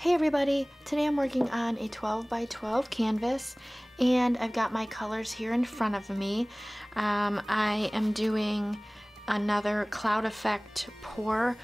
Hey everybody, today I'm working on a 12 by 12 canvas and I've got my colors here in front of me. Um, I am doing another cloud effect pour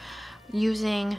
using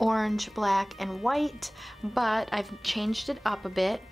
orange, black, and white, but I've changed it up a bit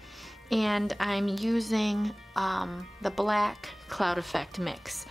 and I'm using um, the black cloud effect mix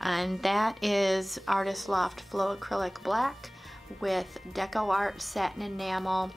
and that is Artist Loft Flow Acrylic Black with Deco Art Satin Enamel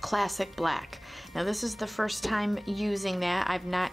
classic black. Now this is the first time using that. I've not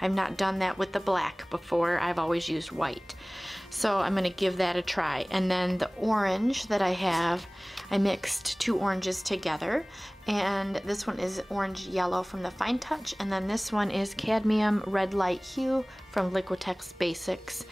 I've not done that with the black before. I've always used white. So I'm going to give that a try. And then the orange that I have, I mixed two oranges together. And this one is orange yellow from the Fine Touch. And then this one is cadmium red light hue from Liquitex Basics.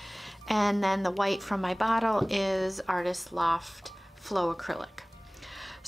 And then the white from my bottle is Artist Loft Flow Acrylic.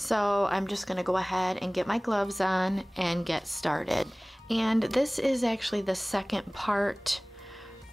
So I'm just gonna go ahead and get my gloves on and get started. And this is actually the second part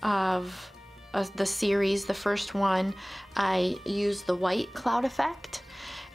of uh, the series. The first one, I used the white cloud effect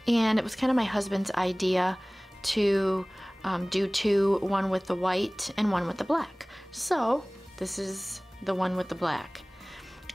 and it was kind of my husband's idea to um, do two, one with the white and one with the black. So this is the one with the black.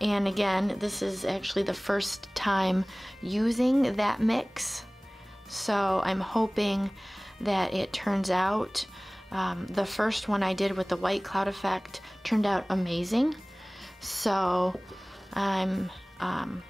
And again, this is actually the first time using that mix so I'm hoping that it turns out. Um, the first one I did with the white cloud effect turned out amazing. So I'm um,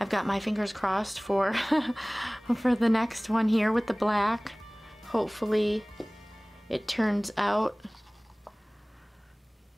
I've got my fingers crossed for for the next one here with the black. Hopefully it turns out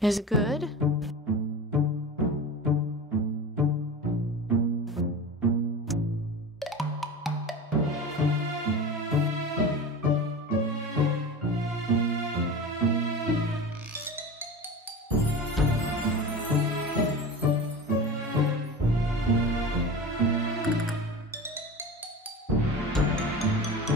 is good.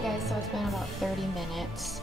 Guys, so it's been about 30 minutes.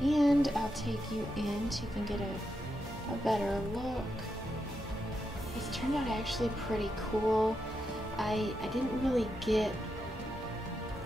And I'll take you in so you can get a, a better look. It's turned out actually pretty cool. I, I didn't really get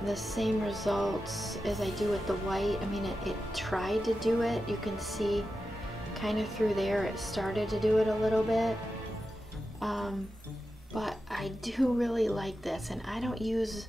the same results as I do with the white. I mean, it, it tried to do it. You can see kind of through there it started to do it a little bit. Um, but I do really like this and I don't use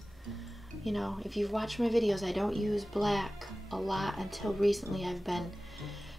you know, if you've watched my videos, I don't use black a lot until recently I've been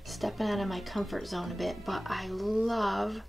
stepping out of my comfort zone a bit, but I love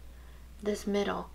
this middle.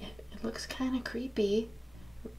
It, it looks kind of creepy,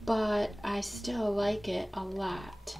but I still like it a lot.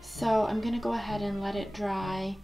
So I'm going to go ahead and let it dry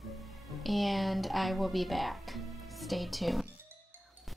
and I will be back. Stay tuned.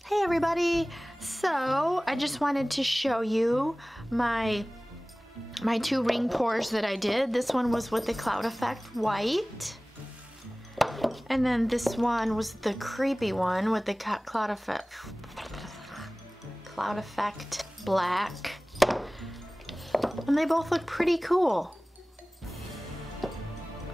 Hey everybody! So I just wanted to show you my my two ring pours that I did. This one was with the Cloud Effect White. And then this one was the creepy one with the Cloud Effect, Cloud Effect Black. And they both look pretty cool.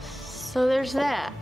So there's that.